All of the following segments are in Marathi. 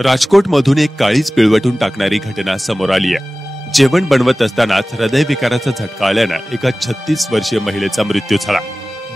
राजकोटमधून एक काळीच पिळवटून टाकणारी घटना समोर आली आहे. जेवण बनवत असतानाच हृदयविकाराचा झटका आल्यानं एका छत्तीस वर्षीय महिलेचा मृत्यू झाला.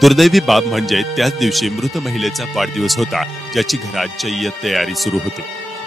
दुर्दैवी बाब म्हणजे त्याच दिवशी मृत महिलेचा वाढदिवस होता ज्याची घरात जय्यत तयारी सुरू होती.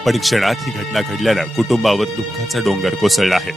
पण क्षणात ही घटना घडल्यानं कुटुंबावर दुःखाचा डोंगर कोसळला आहे.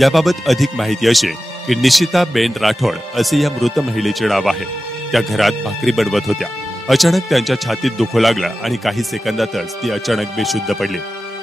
याबाबत अधिक माहिती अशी की निशिता बेन राठोड असे या मृत महिलेचे नाव आहे. त्या घरात भाकरी बनवत होत्या. अचानक त्यांच्या छातीत दुखू लागला आणि काही सेकंदातच ती अचानक बेशुद्ध पडली.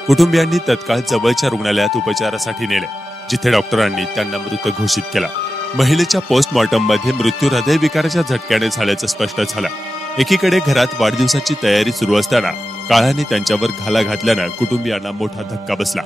कुटुंबियांनी तत्काळ जवळच्या रुग्णालयात उपचारासाठी नेले जिथे डॉक्टरांनी त्यांना मृत घोषित केला. महिलेच्या पोस्टमॉर्टममध्ये मृत्यू हृदयविकाराच्या झटक्याने झाल्याचं स्पष्ट झालं. एकीकडे घरात वाढदिवसाची तयारी सुरू असताना काळाने त्यांच्यावर घाला घातल्यानं कुटुंबियांना मोठा धक्का बसला.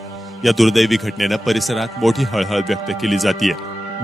या दुर्दैवी घटनेनं परिसरात मोठी हळहळ व्यक्त केली जातीये.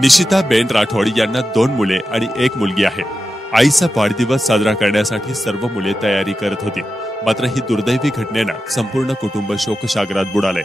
निशिता बेन राठोड यांना दोन मुले आणि एक मुलगी आहे. आईचा वाढदिवस साजरा करण्यासाठी सर्व मुले तयारी करत होती. मात्र ही दुर्दैवी घटनेनं संपूर्ण कुटुंब शोकसागरात बुडाले.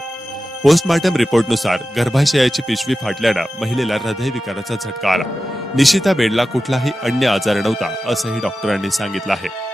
पोस्टमॉर्टम रिपोर्टनुसार गर्भाशयाची पिशवी फाटल्यानं महिलेला हृदयविकाराचा झटका आला. निशिता बेडला कुठलाही अन्य आजार नव्हता असंही डॉक्टरांनी सांगितलं आहे.